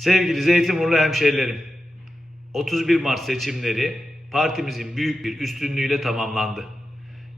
Sevgili Zeytinburnu hemşehrilerim, 31 Mart seçimleri partimizin büyük bir üstünlüğüyle tamamlandı.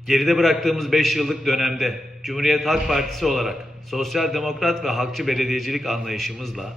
Geride bıraktığımız 5 yıllık dönemde Cumhuriyet Halk Partisi olarak sosyal demokrat ve halkçı belediyecilik anlayışımızla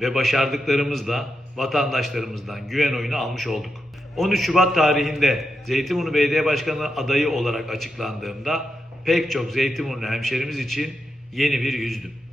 ve başardıklarımızla vatandaşlarımızdan güven oyunu almış olduk. 13 Şubat tarihinde Zeytinburnu Belediye Başkanı adayı olarak açıklandığımda pek çok Zeytinburnu hemşerimiz için yeni bir yüzdüm.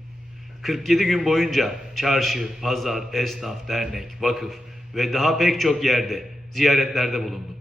47 gün boyunca çarşı, pazar, esnaf, dernek, vakıf ve daha pek çok yerde ziyaretlerde bulundum.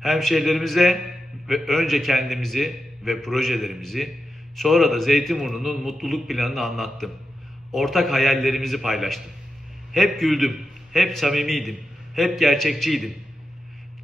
Hemşehrilerimize ve önce kendimizi ve projelerimizi, sonra da Zeytinburnu'nun mutluluk planını anlattım. Ortak hayallerimizi paylaştım. Hep güldüm, hep samimiydim, hep gerçekçiydim.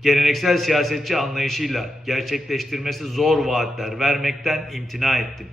Geleneksel siyasetçi anlayışıyla gerçekleştirmesi zor vaatler vermekten imtina ettim.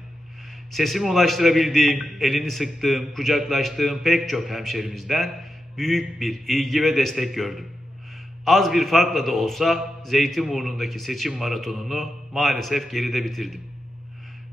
Sesimi ulaştırabildiğim, elini sıktığım, kucaklaştığım pek çok hemşerimizden büyük bir ilgi ve destek gördüm. Az bir farkla da olsa Zeytinburnu'ndaki seçim maratonunu maalesef geride bitirdim.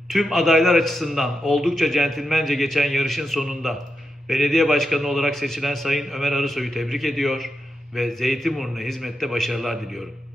Tüm adaylar açısından oldukça centilmence geçen yarışın sonunda belediye başkanı olarak seçilen Sayın Ömer Arısoy'u tebrik ediyor ve Zeytinburnu'na hizmette başarılar diliyorum.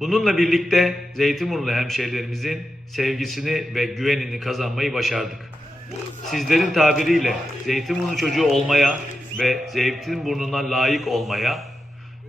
Bununla birlikte Zeytinburnu hemşehrilerimizin sevgisini ve güvenini kazanmayı başardık. Sizlerin tabiriyle Zeytinburnu çocuğu olmaya ve Zeytinburnu'na layık olmaya,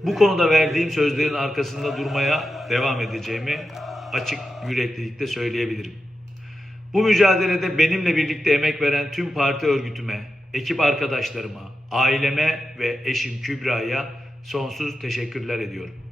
bu konuda verdiğim sözlerin arkasında durmaya devam edeceğimi açık yüreklilikle söyleyebilirim. Bu mücadelede benimle birlikte emek veren tüm parti örgütüme, ekip arkadaşlarıma, aileme ve eşim Kübra'ya sonsuz teşekkürler ediyorum.